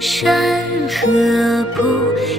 山河不，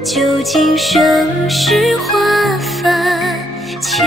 究竟盛世华繁？缱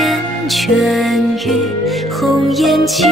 绻于红颜几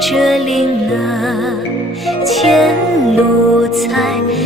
折铃兰。前路在，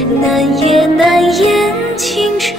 难也难言情长。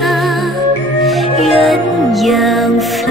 鸳鸯分，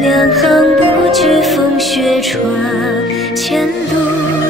两行不觉风雪穿。前路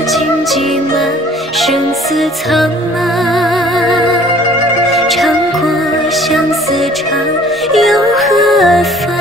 荆棘满，生死苍茫。长又何妨？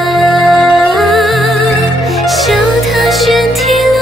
笑他玄体乱，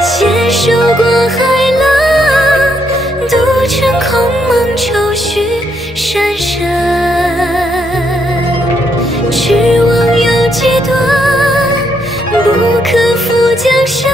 携手过海浪，独乘空梦愁绪山深。痴妄有几段，不可负江山。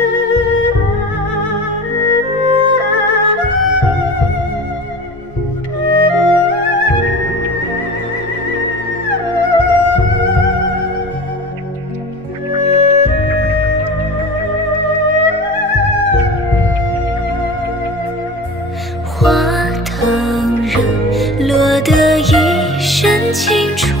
青春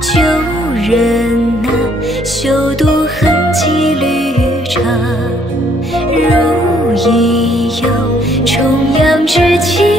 旧人难，修独痕几缕茶，如一游重阳之气。